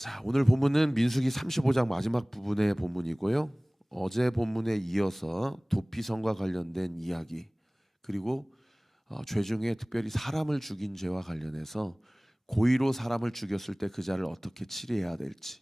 자, 오늘 본문은 민수기 35장 마지막 부분의 본문이고요. 어제 본문에 이어서 도피성과 관련된 이야기 그리고 어, 죄 중에 특별히 사람을 죽인 죄와 관련해서 고의로 사람을 죽였을 때 그 자를 어떻게 치료해야 될지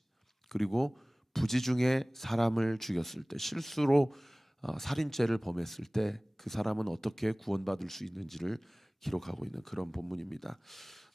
그리고 부지 중에 사람을 죽였을 때 실수로 어, 살인죄를 범했을 때 그 사람은 어떻게 구원받을 수 있는지를 기록하고 있는 그런 본문입니다.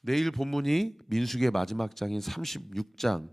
내일 본문이 민수기의 마지막 장인 36장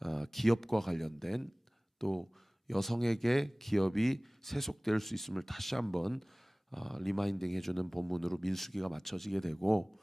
어, 기업과 관련된 또 여성에게 기업이 세속될 수 있음을 다시 한번 어, 리마인딩 해주는 본문으로 민수기가 맞춰지게 되고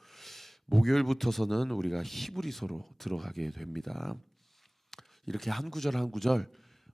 목요일부터서는 우리가 히브리서로 들어가게 됩니다. 이렇게 한 구절 한 구절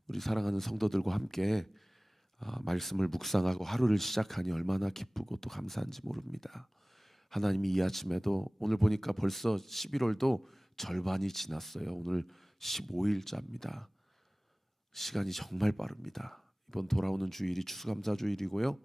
우리 사랑하는 성도들과 함께 아, 말씀을 묵상하고 하루를 시작하니 얼마나 기쁘고 또 감사한지 모릅니다. 하나님이 이 아침에도 오늘 보니까 벌써 11월도 절반이 지났어요. 오늘 15일자입니다. 시간이 정말 빠릅니다. 이번 돌아오는 주일이 추수감사 주일이고요.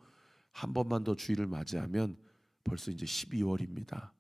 한 번만 더 주일을 맞이하면 벌써 이제 12월입니다.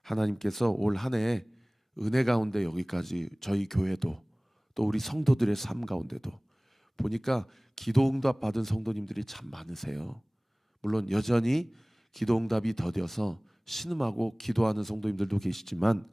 하나님께서 올 한 해 은혜 가운데 여기까지 저희 교회도 또 우리 성도들의 삶 가운데도 보니까 기도 응답 받은 성도님들이 참 많으세요. 물론 여전히 기도 응답이 더뎌서 신음하고 기도하는 성도님들도 계시지만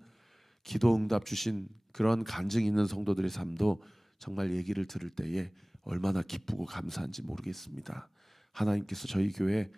기도 응답 주신 그런 간증 있는 성도들의 삶도 정말 얘기를 들을 때에 얼마나 기쁘고 감사한지 모르겠습니다. 하나님께서 저희 교회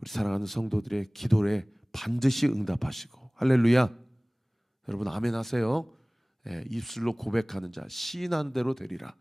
우리 사랑하는 성도들의 기도에 반드시 응답하시고 할렐루야. 여러분 아멘 하세요. 예, 입술로 고백하는 자 시인한 대로 되리라.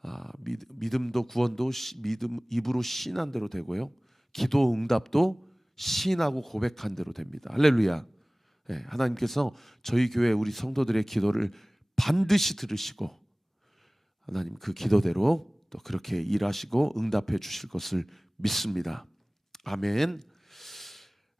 아, 믿 음, 도 구원도 시, 믿음 입으로 시인한 대로 되고요. 기도 응답도 시인하고 고백한 대로 됩니다. 할렐루야. 네, 하나님께서 저희 교회 우리 성도들의 기도를 반드시 들으시고 하나님 그 기도대로 또 그렇게 일하시고 응답해 주실 것을 믿습니다. 아멘.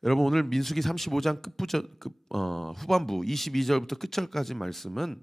여러분 오늘 민수기 35장 끝부절 끝, 어, 후반부 22절부터 끝절까지 말씀은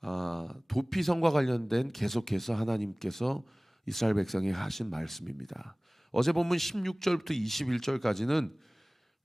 아, 도피성과 관련된 계속해서 하나님께서 이스라엘 백성에 하신 말씀입니다. 어제 본문 16절부터 21절까지는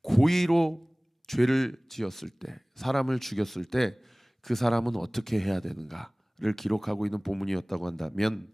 고의로 죄를 지었을 때, 사람을 죽였을 때 그 사람은 어떻게 해야 되는가를 기록하고 있는 본문이었다고 한다면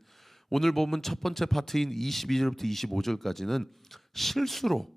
오늘 본문 첫 번째 파트인 22절부터 25절까지는 실수로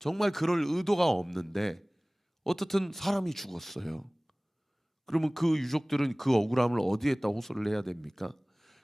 정말 그럴 의도가 없는데 어떻든 사람이 죽었어요. 그러면 그 유족들은 그 억울함을 어디에다 호소를 해야 됩니까?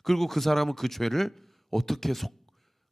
그리고 그 사람은 그 죄를 어떻게 속,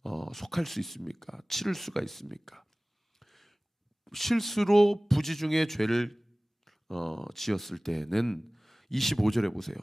어, 속할 수 있습니까? 치를 수가 있습니까? 실수로 부지 중에 죄를 어, 지었을 때는 25절에 보세요.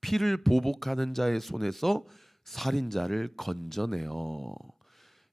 피를 보복하는 자의 손에서 살인자를 건져내어.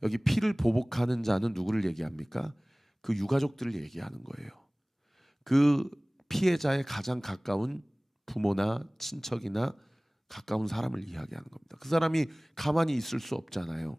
여기 피를 보복하는 자는 누구를 얘기합니까? 그 유가족들을 얘기하는 거예요. 그 피해자의 가장 가까운 부모나 친척이나 가까운 사람을 이야기하는 겁니다. 그 사람이 가만히 있을 수 없잖아요.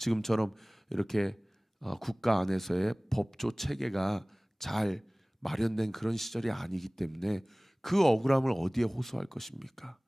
지금처럼 이렇게 어, 국가 안에서의 법조 체계가 잘 마련된 그런 시절이 아니기 때문에 그 억울함을 어디에 호소할 것입니까?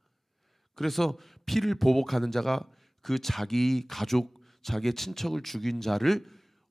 그래서 피를 보복하는 자가 그 자기 가족, 자기의 친척을 죽인 자를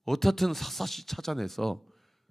어떻든 샅샅이 찾아내서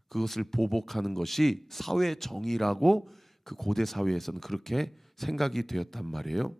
그것을 보복하는 것이 사회 정의라고 그 고대 사회에서는 그렇게 생각이 되었단 말이에요.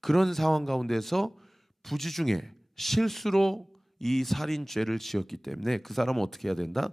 그런 상황 가운데서 부지 중에 실수로 이 살인죄를 지었기 때문에 그 사람은 어떻게 해야 된다?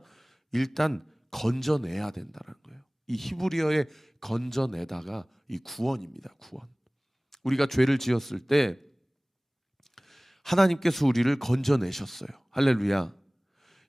일단 건져내야 된다는 거예요. 이 히브리어의 건져내다가 이 구원입니다. 구원. 우리가 죄를 지었을 때 하나님께서 우리를 건져내셨어요. 할렐루야.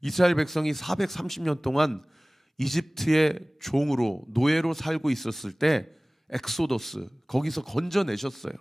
이스라엘 백성이 430년 동안 이집트의 종으로 노예로 살고 있었을 때 엑소더스 거기서 건져내셨어요.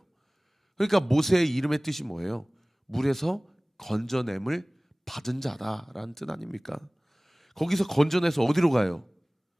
그러니까 모세의 이름의 뜻이 뭐예요? 물에서 건져냄을 받은 자다라는 뜻 아닙니까? 거기서 건져내서 어디로 가요?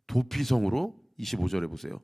도피성으로 25절에 보세요.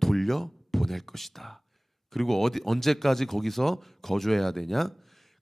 돌려 보낼 것이다. 그리고 어디 언제까지 거기서 거주해야 되냐?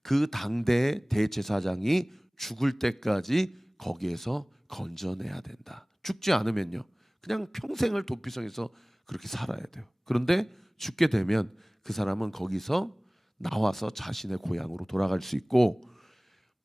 그 당대의 대제사장이 죽을 때까지 거기에서 건져내야 된다. 죽지 않으면요. 그냥 평생을 도피성에서 그렇게 살아야 돼요. 그런데 죽게 되면 그 사람은 거기서 나와서 자신의 고향으로 돌아갈 수 있고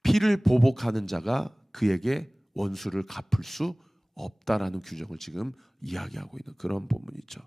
피를 보복하는 자가 그에게 원수를 갚을 수 없다라는 규정을 지금 이야기하고 있는 그런 본문이죠.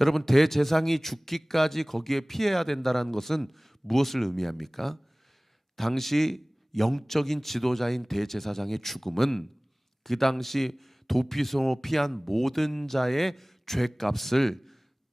여러분 대제사장이 죽기까지 거기에 피해야 된다라는 것은 무엇을 의미합니까? 당시 영적인 지도자인 대제사장의 죽음은 그 당시 도피성으로 피한 모든 자의 죄값을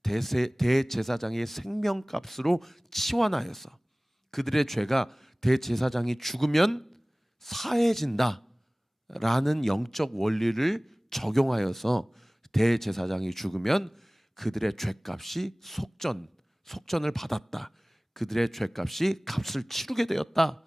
대세, 대제사장의 생명값으로 치환하여서 그들의 죄가 대제사장이 죽으면 사해진다 라는 영적 원리를 적용하여서 대제사장이 죽으면 그들의 죄값이 속전 속전을 받았다. 그들의 죄값이 값을 치르게 되었다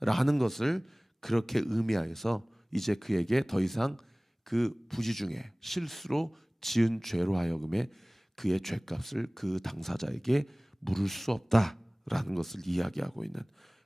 라는 것을 그렇게 의미하여서 이제 그에게 더 이상 그 부지 중에 실수로 지은 죄로 하여금에 그의 죄값을 그 당사자에게 물을 수 없다라는 것을 이야기하고 있는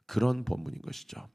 그런 본문인 것이죠.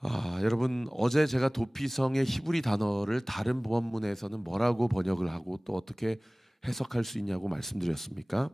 아, 여러분 어제 제가 도피성의 히브리 단어를 다른 본문에서는 뭐라고 번역을 하고 또 어떻게 해석할 수 있냐고 말씀드렸습니까?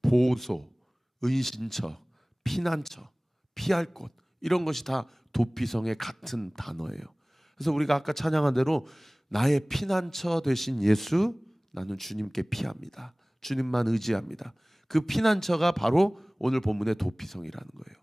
보소, 은신처, 피난처, 피할 곳 이런 것이 다 도피성의 같은 단어예요. 그래서 우리가 아까 찬양한 대로 나의 피난처 되신 예수 나는 주님께 피합니다. 주님만 의지합니다. 그 피난처가 바로 오늘 본문의 도피성이라는 거예요.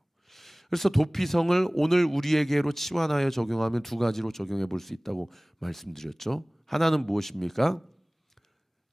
그래서 도피성을 오늘 우리에게로 치환하여 적용하면 두 가지로 적용해 볼 수 있다고 말씀드렸죠. 하나는 무엇입니까?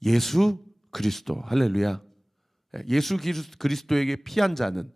예수 그리스도 할렐루야. 예수 그리스도에게 피한 자는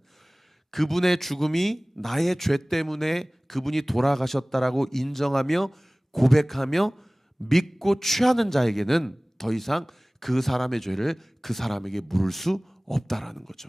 그분의 죽음이 나의 죄 때문에 그분이 돌아가셨다라고 인정하며 고백하며 믿고 취하는 자에게는 더 이상 그 사람의 죄를 그 사람에게 물을 수 없다라는 거죠.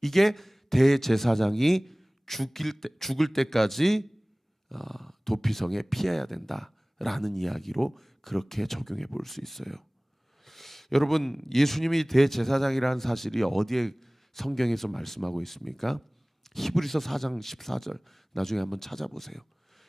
이게 대제사장이 죽일 때, 죽을 때까지 어, 도피성에 피해야 된다라는 이야기로 그렇게 적용해 볼 수 있어요. 여러분 예수님이 대제사장이라는 사실이 어디에 성경에서 말씀하고 있습니까? 히브리서 4장 14절 나중에 한번 찾아보세요.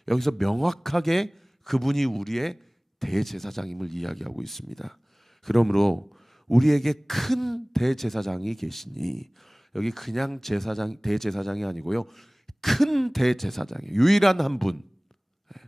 여기서 명확하게 그분이 우리의 대제사장임을 이야기하고 있습니다. 그러므로 우리에게 큰 대제사장이 계시니 여기 그냥 제사장 대제사장이 아니고요. 큰 대제사장이 유일한 한 분. 예.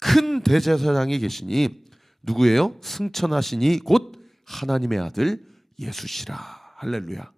큰 대제사장이 계시니 누구예요? 승천하시니 곧 하나님의 아들 예수시라. 할렐루야.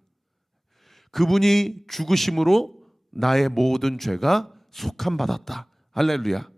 그분이 죽으심으로 나의 모든 죄가 속함 받았다. 할렐루야.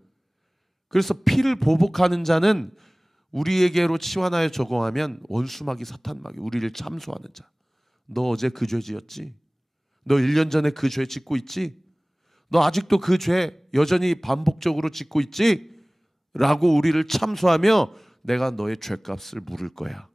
그래서 피를 보복하는 자는 우리에게로 치환하여 적용하면 원수마귀 사탄마귀 우리를 참소하는 자. 너 어제 그 죄 지었지? 너 1년 전에 그 죄 짓고 있지? 너 아직도 그 죄 여전히 반복적으로 짓고 있지? 라고 우리를 참소하며 내가 너의 죄값을 물을 거야.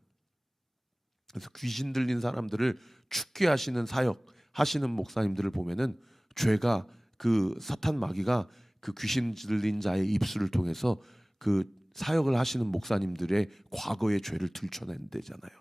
그래서 귀신 들린 사람들을 죽게 하시는 사역 하시는 목사님들을 보면은 죄가 그 사탄 마귀가 그 귀신 들린 자의 입술을 통해서 그 사역을 하시는 목사님들의 과거의 죄를 들춰낸대잖아요.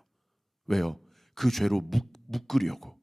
왜요? 그 죄로 묶, 묶으려고.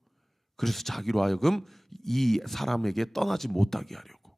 그래서 자기로 하여금 이 사람에게 떠나지 못하게 하려고.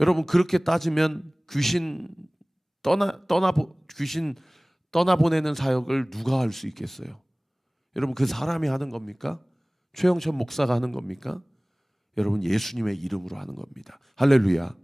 여러분 그렇게 따지면 귀신 떠나 떠나 귀신 떠나 보내는 사역을 누가 할 수 있겠어요? 여러분 그 사람이 하는 겁니까? 최영천 목사가 하는 겁니까? 여러분 예수님의 이름으로 하는 겁니다. 할렐루야.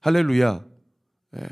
할렐루야. 예.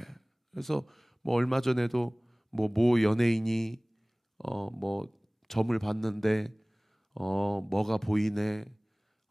그래서 뭐 얼마 전에도 뭐 모 연예인이 어 뭐 점을 봤는데 어 뭐가 보이네.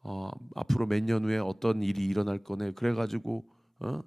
어 앞으로 몇 년 후에 어떤 일이 일어날 거네. 그래 가지고 어?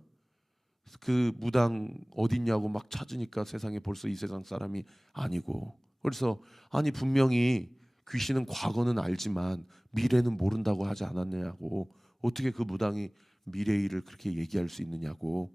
그 무당 어딨냐고 막 찾으니까 세상에 벌써 이 세상 사람이 아니고 그래서 아니 분명히 귀신은 과거는 알지만 미래는 모른다고 하지 않았냐고 어떻게 그 무당이 미래 일을 그렇게 얘기할 수 있느냐고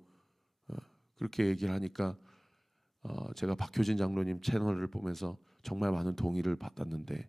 어, 그렇게 얘기를 하니까 어, 제가 박효진 장로님 채널을 보면서 정말 많은 동의를 받았는데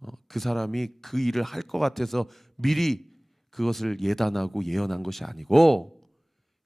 어, 그 사람이 그 일을 할 것 같아서 미리 그것을 예단하고 예언한 것이 아니고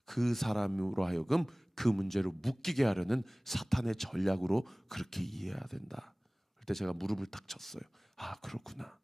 그 사람으로 하여금 그 문제로 묶이게 하려는 사탄의 전략으로 그렇게 이해해야 된다. 그때 제가 무릎을 탁 쳤어요. 아 그렇구나.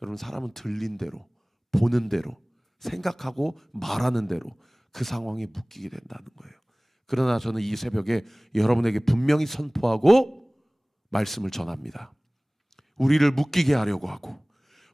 여러분 사람은 들린 대로 보는 대로 생각하고 말하는 대로 그 상황에 묶이게 된다는 거예요. 그러나 저는 이 새벽에 여러분에게 분명히 선포하고 말씀을 전합니다. 우리를 묶이게 하려고 하고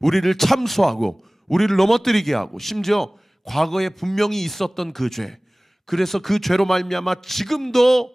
우리를 참소하고 우리를 넘어뜨리게 하고 심지어 과거에 분명히 있었던 그 죄. 그래서 그 죄로 말미암아 지금도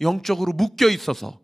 영적으로 묶여 있어서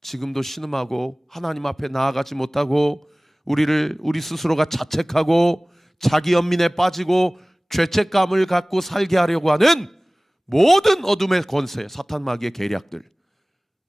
지금도 신음하고 하나님 앞에 나아가지 못하고 우리를 우리 스스로가 자책하고 자기 연민에 빠지고 죄책감을 갖고 살게 하려고 하는 모든 어둠의 권세, 사탄 마귀의 계략들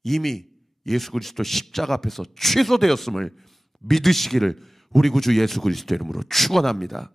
이미 예수 그리스도 십자가 앞에서 취소되었음을 믿으시기를 우리 구주 예수 그리스도 이름으로 축원합니다.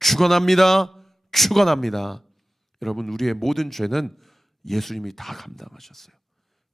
축원합니다. 축원합니다. 여러분 우리의 모든 죄는 예수님이 다 감당하셨어요.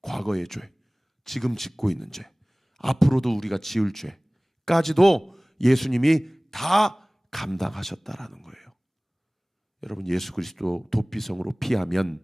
과거의 죄, 지금 짓고 있는 죄, 앞으로도 우리가 지을 죄까지도 예수님이 다 감당하셨다라는 거예요. 여러분 예수 그리스도 도피성으로 피하면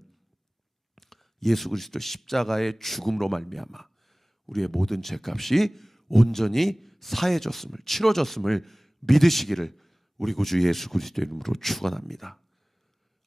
예수 그리스도 십자가의 죽음으로 말미암아 우리의 모든 죄값이 온전히 사해졌음을 치러졌음을 믿으시기를 우리 구주 예수 그리스도 이름으로 축원합니다.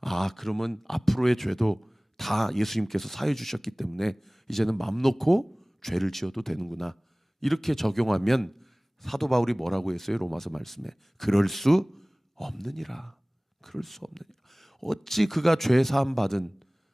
아 그러면 앞으로의 죄도 다 예수님께서 사해 주셨기 때문에 이제는 맘 놓고 죄를 지어도 되는구나 이렇게 적용하면 사도 바울이 뭐라고 했어요 로마서 말씀에 그럴 수 없느니라 그럴 수 없느니라 어찌 그가 죄 사함 받은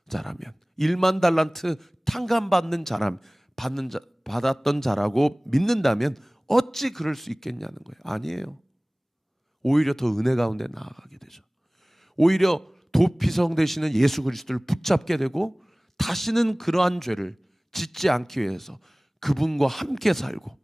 자라면 1만 달란트 탕감 받는 자람 받는 자, 받았던 자라고 믿는다면 어찌 그럴 수 있겠냐는 거예요. 아니에요. 오히려 더 은혜 가운데 나아가게 되죠. 오히려 도피성 되시는 예수 그리스도를 붙잡게 되고 다시는 그러한 죄를 짓지 않기 위해서 그분과 함께 살고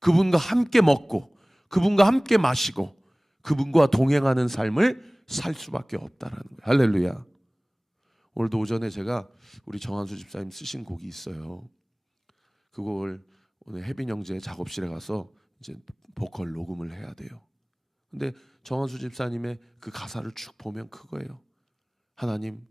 그분과 함께 먹고 그분과 함께 마시고 그분과 동행하는 삶을 살 수밖에 없다라는 거예요. 할렐루야. 오늘도 오전에 제가 우리 정한수 집사님 쓰신 곡이 있어요. 그걸 오늘 혜빈 형제 작업실에 가서 이제 보컬 녹음을 해야 돼요. 근데 정한수 집사님의 그 가사를 쭉 보면 그거예요. 하나님,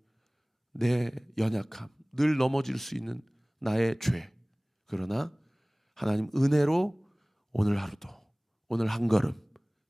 내 연약함, 늘 넘어질 수 있는 나의 죄. 그러나 하나님 은혜로 오늘 하루도 오늘 한 걸음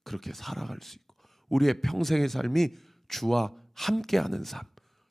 그렇게 살아갈 수 있고 우리의 평생의 삶이 주와 함께하는 삶,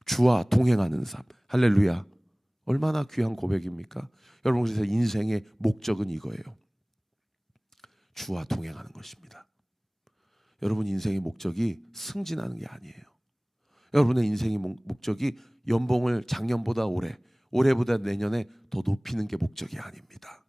주와 동행하는 삶. 할렐루야. 얼마나 귀한 고백입니까? 여러분 그래서 인생의 목적은 이거예요. 주와 동행하는 것입니다. 여러분 인생의 목적이 승진하는 게 아니에요. 여러분의 인생의 목적이 연봉을 작년보다 올해, 올해보다 내년에 더 높이는 게 목적이 아닙니다.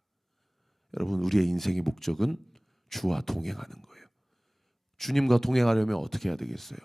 여러분 우리의 인생의 목적은 주와 동행하는 거예요. 주님과 동행하려면 어떻게 해야 되겠어요?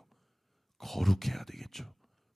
거룩해야 되겠죠.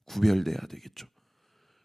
구별돼야 되겠죠.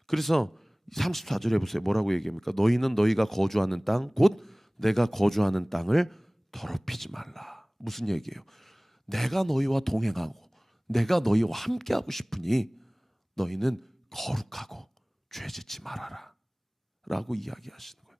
그래서 34절에 보세요. 뭐라고 얘기합니까? 너희는 너희가 거주하는 땅, 곧 내가 거주하는 땅을 더럽히지 말라. 무슨 얘기예요? 내가 너희와 동행하고 내가 너희와 함께하고 싶으니 너희는 거룩하고 죄 짓지 말아라. 라고 이야기하시는 거예요.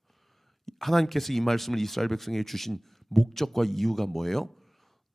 하나님께서 이 말씀을 이스라엘 백성에게 주신 목적과 이유가 뭐예요?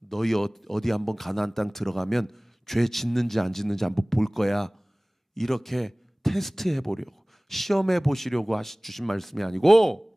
너희 어, 어디 한번 가나안 땅 들어가면 죄 짓는지 안 짓는지 한번 볼 거야. 이렇게 테스트해 보려고 시험해 보시려고 주신 말씀이 아니고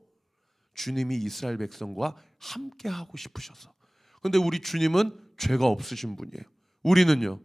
주님이 이스라엘 백성과 함께 하고 싶으셔서. 근데 우리 주님은 죄가 없으신 분이에요. 우리는요.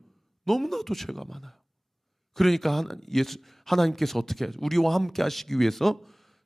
너무나도 죄가 많아요. 그러니까 하나, 예수, 하나님께서 어떻게? 우리와 함께 하시기 위해서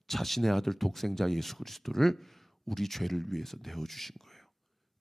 자신의 아들 독생자 예수 그리스도를 우리 죄를 위해서 내어 주신 거예요.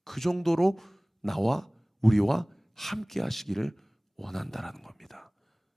그 정도로 나와 우리와 함께 하시기를 원한다라는 겁니다.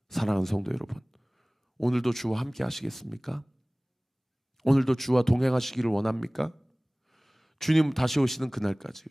사랑하는 성도 여러분. 오늘도 주와 함께 하시겠습니까? 오늘도 주와 동행하시기를 원합니까? 주님 다시 오시는 그날까지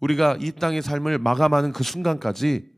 우리가 이 땅의 삶을 마감하는 그 순간까지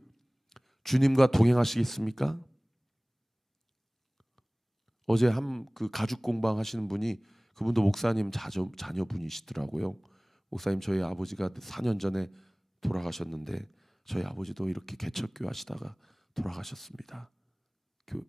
주님과 동행하시겠습니까? 어제 한 그 가죽 공방 하시는 분이 그분도 목사님 자녀, 자녀분이시더라고요. 목사님 저희 아버지가 4년 전에 돌아가셨는데 저희 아버지도 이렇게 개척교 하시다가 돌아가셨습니다. 교,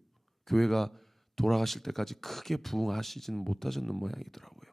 교회가 돌아가실 때까지 크게 부흥하시지는 못하셨는 모양이더라고요.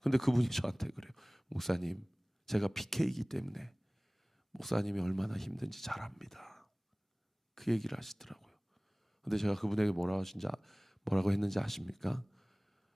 근데 그분이 저한테 그래요. 목사님, 제가 PK이기 때문에 목사님이 얼마나 힘든지 잘 압니다. 그 얘기를 하시더라고요. 근데 제가 그분에게 뭐라고 하신지 뭐라고 했는지 아십니까?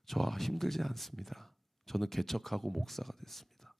저 힘들지 않습니다. 저는 개척하고 목사가 됐습니다.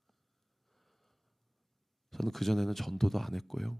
저는 그 전에는 전도도 안 했고요.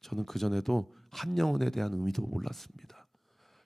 저는 그 전에도 한 영혼에 대한 의미도 몰랐습니다.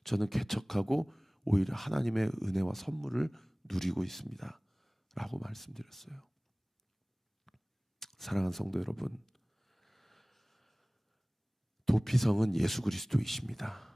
저는 개척하고 오히려 하나님의 은혜와 선물을 누리고 있습니다. 라고 말씀드렸어요. 사랑하는 성도 여러분, 도피성은 예수 그리스도이십니다.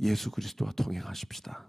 예수 그리스도와 동행하십시다.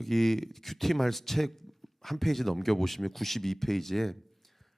여기 큐티 말씀 책한 페이지 넘겨 보시면 92페이지에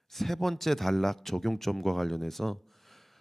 세 번째 단락 적용점과 관련해서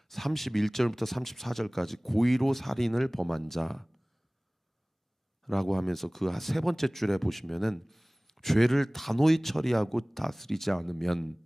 31절부터 34절까지 고의로 살인을 범한 자라고 하면서 그 세 번째 줄에 보시면은 죄를 단호히 처리하고 다스리지 않으면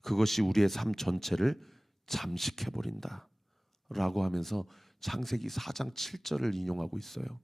그것이 우리의 삶 전체를 잠식해 버린다라고 하면서 창세기 4장 7절을 인용하고 있어요.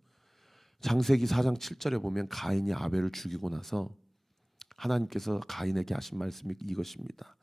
창세기 4장 7절에 보면 가인이 아벨을 죽이고 나서 하나님께서 가인에게 하신 말씀이 이것입니다.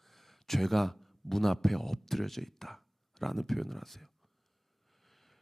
죄가 문 앞에 엎드려져 있다라는 표현을 하세요.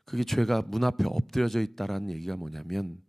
그게 죄가 문 앞에 엎드려져 있다라는 얘기가 뭐냐면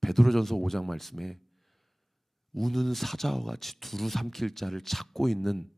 베드로전서 5장 말씀에 우는 사자와 같이 두루 삼킬 자를 찾고 있는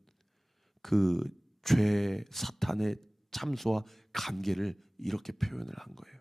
그 죄 사탄의 참소와 관계를 이렇게 표현을 한 거예요.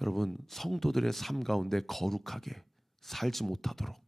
여러분 성도들의 삶 가운데 거룩하게 살지 못하도록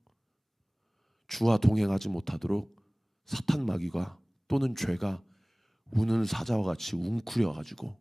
주와 동행하지 못하도록 사탄 마귀가 또는 죄가 우는 사자와 같이 웅크려 가지고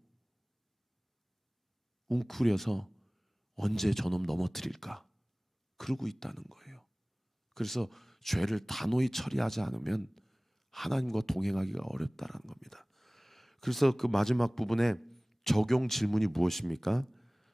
웅크려서 언제 저놈 넘어뜨릴까 그러고 있다는 거예요. 그래서 죄를 단호히 처리하지 않으면 하나님과 동행하기가 어렵다라는 겁니다. 그래서 그 마지막 부분에 적용 질문이 무엇입니까?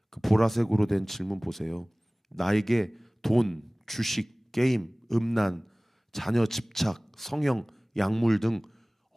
그 보라색으로 된 질문 보세요. 나에게 돈, 주식, 게임, 음란, 자녀 집착, 성형, 약물 등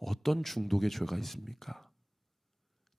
어떤 중독의 죄가 있습니까?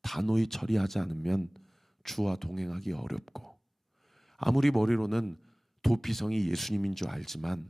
단호히 처리하지 않으면 주와 동행하기 어렵고 아무리 머리로는 도피성이 예수님인 줄 알지만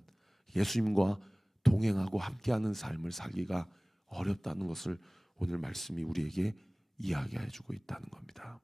예수님과 동행하고 함께하는 삶을 살기가 어렵다는 것을 오늘 말씀이 우리에게 이야기해 주고 있다는 겁니다.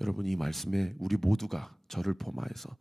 여러분 이 말씀에 우리 모두가 저를 포함해서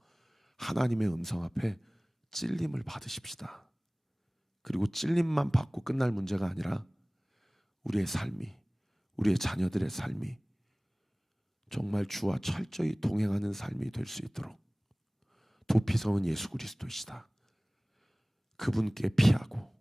하나님의 음성 앞에 찔림을 받으십시다. 그리고 찔림만 받고 끝날 문제가 아니라 우리의 삶이 우리의 자녀들의 삶이 정말 주와 철저히 동행하는 삶이 될 수 있도록 도피성은 예수 그리스도시다. 그분께 피하고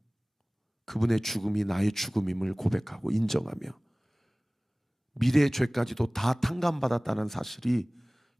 그분의 죽음이 나의 죽음임을 고백하고 인정하며 미래의 죄까지도 다 탕감받았다는 사실이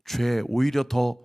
죄에 오히려 더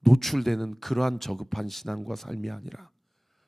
노출되는 그러한 저급한 신앙과 삶이 아니라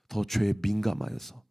더 죄에 민감하여서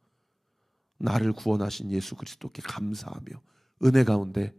나를 구원하신 예수 그리스도께 감사하며 은혜 가운데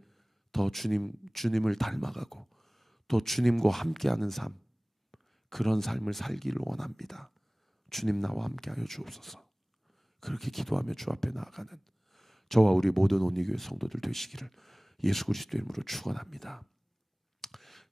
더 주님 주님을 닮아가고 또 주님과 함께하는 삶 그런 삶을 살기를 원합니다. 주님 나와 함께하여 주옵소서. 그렇게 기도하며 주 앞에 나아가는 저와 우리 모든 온리교회 성도들 되시기를 예수 그리스도 이름으로 축원합니다.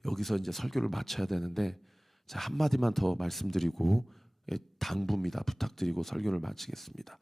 여기서 이제 설교를 마쳐야 되는데 한 마디만 더 말씀드리고 예, 당부입니다. 부탁드리고 설교를 마치겠습니다.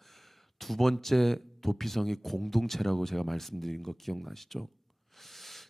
두 번째 도피성이 공동체라고 제가 말씀드린 거 기억나시죠?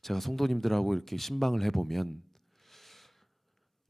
제가 성도님들하고 이렇게 신방을 해보면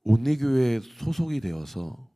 온리교회에 소속이 되어서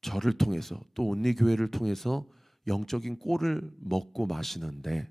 저를 통해서 또 온리교회를 통해서 영적인 꼴을 먹고 마시는데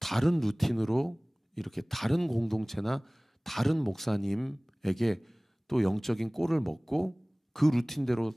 다른 루틴으로 이렇게 다른 공동체나 다른 목사님에게 또 영적인 꼴을 먹고 그 루틴대로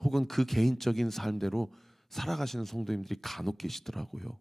혹은 그 개인적인 삶대로 살아가시는 성도님들이 간혹 계시더라고요.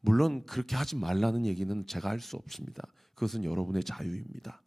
물론 그렇게 하지 말라는 얘기는 제가 할 수 없습니다. 그것은 여러분의 자유입니다.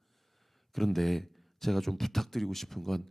그런데 제가 좀 부탁드리고 싶은 건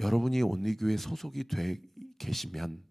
여러분이 온리교회 소속이 돼 계시면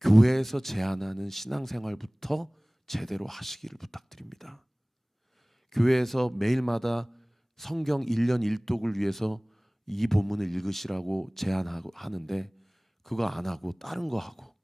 교회에서 제안하는 신앙생활부터 제대로 하시기를 부탁드립니다. 교회에서 매일마다 성경 1년 1독을 위해서 이 본문을 읽으시라고 제안하고 하는데 그거 안 하고 다른 거 하고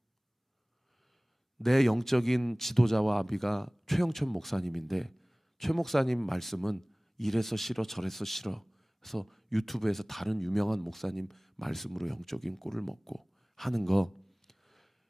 내 영적인 지도자와 아비가 최영천 목사님인데 최 목사님 말씀은 이래서 싫어 저래서 싫어 그래서 유튜브에서 다른 유명한 목사님 말씀으로 영적인 꼴을 먹고 하는 거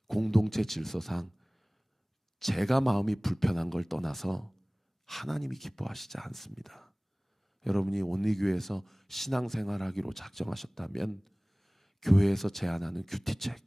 공동체 질서상 제가 마음이 불편한 걸 떠나서 하나님이 기뻐하시지 않습니다. 여러분이 온리교회에서 신앙생활하기로 작정하셨다면 교회에서 제안하는 큐티책,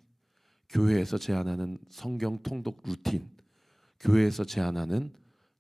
교회에서 제안하는 성경 통독 루틴, 교회에서 제안하는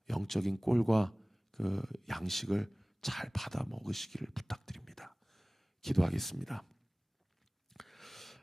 영적인 꼴과 그 양식을 잘 받아 먹으시기를 부탁드립니다. 기도하겠습니다.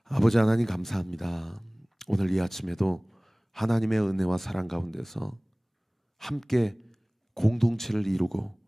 아버지 하나님 감사합니다. 오늘 이 아침에도 하나님의 은혜와 사랑 가운데서 함께 공동체를 이루고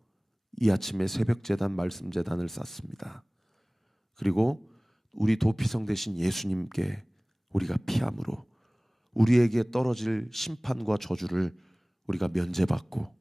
이 아침에 새벽 재단 말씀 재단을 쌓습니다. 그리고 우리 도피성 대신 예수님께 우리가 피함으로 우리에게 떨어질 심판과 저주를 우리가 면제받고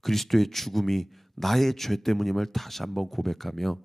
그리스도의 죽음이 나의 죄 때문임을 다시 한번 고백하며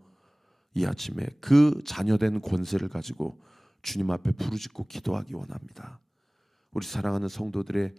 이 아침에 그 자녀된 권세를 가지고 주님 앞에 부르짖고 기도하기 원합니다. 우리 사랑하는 성도들의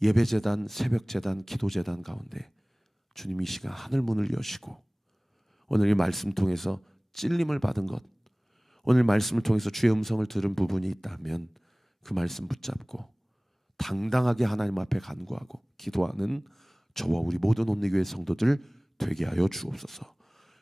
예배재단, 새벽재단, 기도재단 가운데 주님 이 시간 하늘 문을 여시고 오늘 이 말씀 통해서 찔림을 받은 것 오늘 말씀을 통해서 주의 음성을 들은 부분이 있다면 그 말씀 붙잡고 당당하게 하나님 앞에 간구하고 기도하는 저와 우리 모든 온리교회 성도들 되게 하여 주옵소서.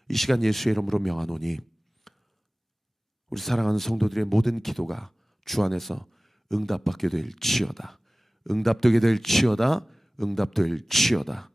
이 시간 예수의 이름으로 명하노니 우리 사랑하는 성도들의 모든 기도가 주 안에서 응답받게 될지어다. 응답되게 될지어다. 응답될지어다.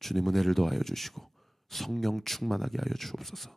주님 은혜를 더하여 주시고 성령 충만하게 하여 주옵소서.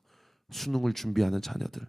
수능을 준비하는 자녀들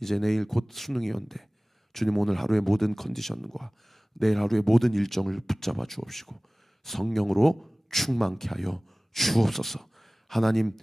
이제 내일 곧 수능이 온대. 주님 오늘 하루의 모든 컨디션과 내일 하루의 모든 일정을 붙잡아 주옵시고 성령으로 충만케 하여 주옵소서. 하나님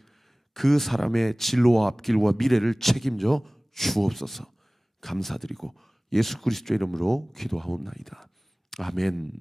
그 사람의 진로와 앞길과 미래를 책임져 주옵소서. 감사드리고 예수 그리스도 이름으로 기도하옵나이다. 아멘.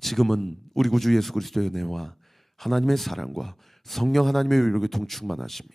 지금은 우리 구주 예수 그리스도의 은혜와 하나님의 사랑과 성령 하나님의 위로 교통 충만하심이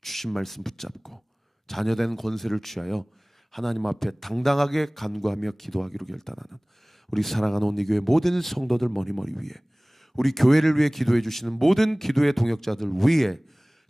주신 말씀 붙잡고 자녀된 권세를 취하여 하나님 앞에 당당하게 간구하며 기도하기로 결단하는 우리 사랑하는 온리교회 모든 성도들 머리머리 위에 우리 교회를 위해 기도해 주시는 모든 기도의 동역자들 위에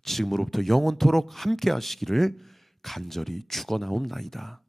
지금으로부터 영원토록 함께 하시기를 간절히 축원하옵나이다.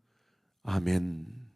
아멘.